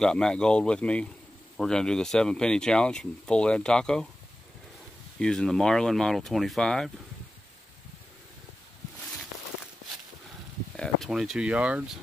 Got Matt Gold with me. We're going to do the seven penny challenge from Full Lead Taco using the Marlin Model 25 at 22 yards.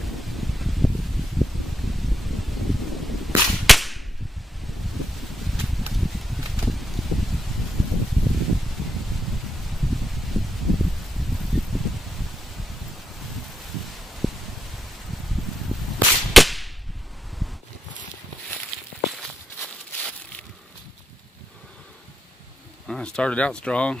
I started out strong.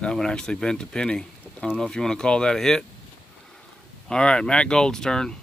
That one actually bent a penny. I don't know if you want to call that a hit. All right, Matt Gold's turn.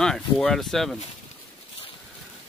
All right, four out of seven.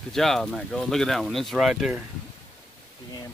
Good job, Matt Go Look at that one. It's right there. Damn.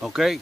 Okay.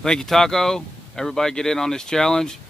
Thank you, Taco. Everybody get in on this challenge.